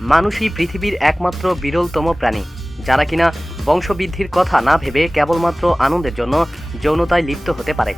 মানুষই পৃথিবীর একমাত্র বিরলতম প্রাণী, যারা কিনা বংশবৃদ্ধির কথা না ভেবে কেবলমাত্র আনন্দের জন্য যৌনতায় লিপ্ত হতে পারে।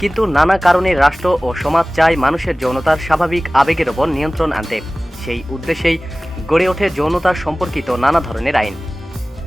কিন্তু নানা কারণে রাষ্ট্র ও সমাজ চায় মানুষের যৌনতার স্বাভাবিক আবেগের ওপর নিয়ন্ত্রণ আনতে। সেই উদ্দেশ্যেই গড়ে ওঠে যৌনতার সম্পর্কিত নানা ধরনের আইন।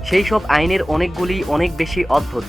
সেই সব আইনের অনেকগুলি অনেক বেশি অদ্ভুত।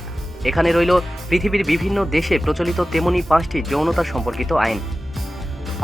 এখানে রইল পৃথিবীর বিভিন্ন দেশে প্রচলিত তেমনি পাঁচটি যৌনতা সম্পর্কিত আইন।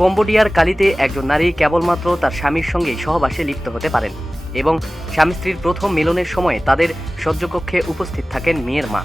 কম্বোডিয়ার কালিতে একজন নারী কেবলমাত্র তার স্বামীর সঙ্গে সহবাসে লিপ্ত হতে পারেন এবং স্বামী স্ত্রীর প্রথম মিলনের সময় তাদের সহ্যকক্ষে উপস্থিত থাকেন মেয়ের মা।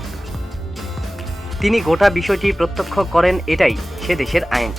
তিনি গোটা বিষয়টি প্রত্যক্ষ করেন, এটাই সে দেশের আইন।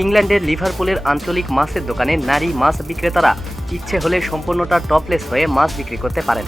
ইংল্যান্ডের লিভারপুলের আঞ্চলিক মাছের দোকানে নারী মাছ বিক্রেতারা ইচ্ছে হলে সম্পূর্ণটা টপলেস হয়ে মাছ বিক্রি করতে পারেন।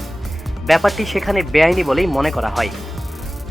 ব্যাপারটি সেখানে বেআইনি বলেই মনে করা হয়।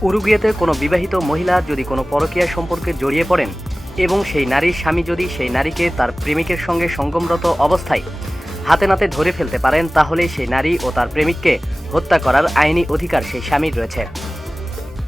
উরুগুয়েতে কোনো বিবাহিত মহিলা যদি কোনো পরকীয়া সম্পর্কে জড়িয়ে পড়েন এবং সেই নারীর স্বামী যদি সেই নারীকে তার প্রেমিকের সঙ্গে সঙ্গমরত অবস্থায় হাতে নাতে ধরে ফেলতে পারেন, তাহলে সেই নারী ও তার প্রেমিককে হত্যা করার আইনি অধিকার সেই স্বামীর রয়েছে।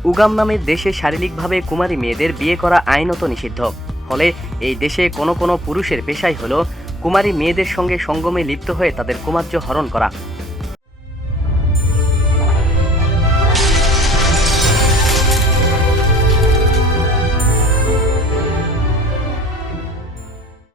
উগাম নামের দেশে শারীরিকভাবে কুমারী মেয়েদের বিয়ে করা আইনত নিষিদ্ধ। ফলে এই দেশে কোনো কোনো পুরুষের পেশাই হলো কুমারী মেয়েদের সঙ্গে সঙ্গমে লিপ্ত হয়ে তাদের কুমার্য হরণ করা।